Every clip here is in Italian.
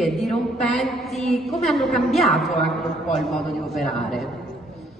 e dirompenti, come hanno cambiato anche un po' il modo di operare?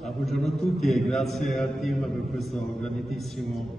Ah, buongiorno a tutti e grazie al team per questo graditissimo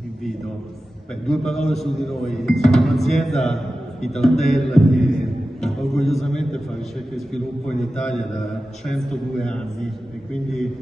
invito. Beh, due parole su di noi, siamo un'azienda Italtel che orgogliosamente fa ricerca e sviluppo in Italia da 102 anni e quindi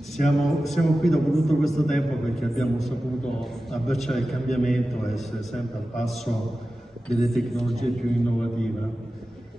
siamo, siamo qui dopo tutto questo tempo perché abbiamo saputo abbracciare il cambiamento e essere sempre al passo delle tecnologie più innovative.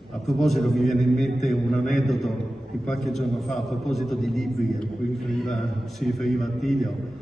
A proposito mi viene in mente un aneddoto di qualche giorno fa a proposito di libri a cui riferiva, si riferiva Attilio.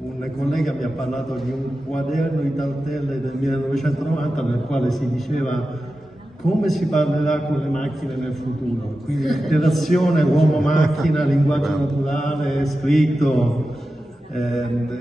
Un collega mi ha parlato di un quaderno di Taltelle del 1990 nel quale si diceva come si parlerà con le macchine nel futuro. Quindi l'interazione uomo-macchina, linguaggio naturale, scritto, ehm,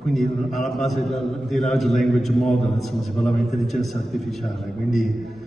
quindi alla base dei large language model, insomma, si parla di intelligenza artificiale, quindi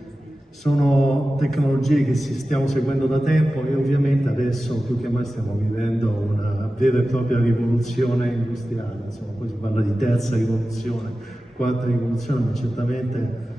sono tecnologie che stiamo seguendo da tempo e ovviamente adesso più che mai stiamo vivendo una vera e propria rivoluzione industriale, insomma, poi si parla di terza rivoluzione, quarta rivoluzione, ma certamente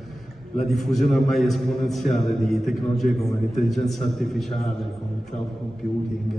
la diffusione ormai esponenziale di tecnologie come l'intelligenza artificiale, come il cloud computing,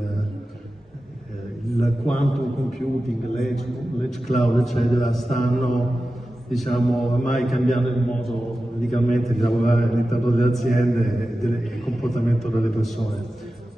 il quantum computing, l'edge cloud, eccetera, stanno diciamo, ormai cambiando il modo radicalmente di lavorare all'interno delle aziende e il comportamento delle persone.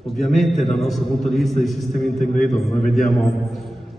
Ovviamente dal nostro punto di vista di sistema integrato noi vediamo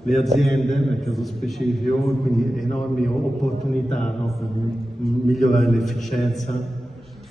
le aziende, nel caso specifico, quindi enormi opportunità no, per migliorare l'efficienza,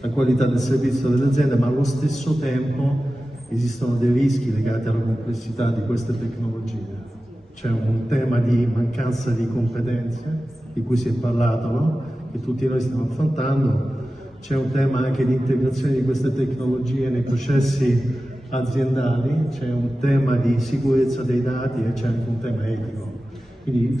la qualità del servizio delle aziende, ma allo stesso tempo esistono dei rischi legati alla complessità di queste tecnologie. C'è un tema di mancanza di competenze, di cui si è parlato, no? che tutti noi stiamo affrontando, c'è un tema anche di integrazione di queste tecnologie nei processi aziendali, c'è un tema di sicurezza dei dati e c'è anche un tema etico. Quindi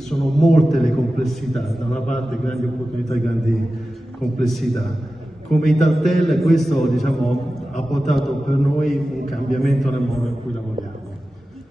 sono molte le complessità, da una parte grandi opportunità e grandi complessità. Come Italtel questo diciamo, ha portato per noi un cambiamento nel modo in cui lavoriamo.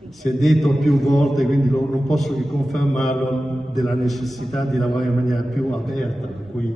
Si è detto più volte, quindi non posso che confermarlo, della necessità di lavorare in maniera più aperta, per cui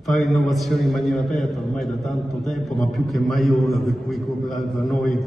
fare innovazione in maniera aperta ormai da tanto tempo, ma più che mai ora, per cui cooperare tra noi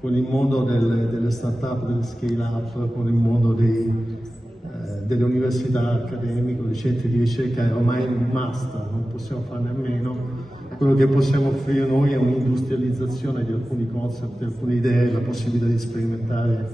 con il mondo delle, delle start-up, delle scale-up, con il mondo dei, eh, delle università accademiche, dei centri di ricerca è ormai un must, non possiamo farne a meno. Quello che possiamo offrire noi è un'industrializzazione di alcuni concept, di alcune idee, la possibilità di sperimentare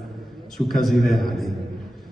su casi reali.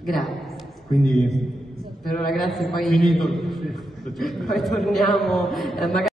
Grazie. Quindi, per ora grazie, poi, finito, poi torniamo eh, magari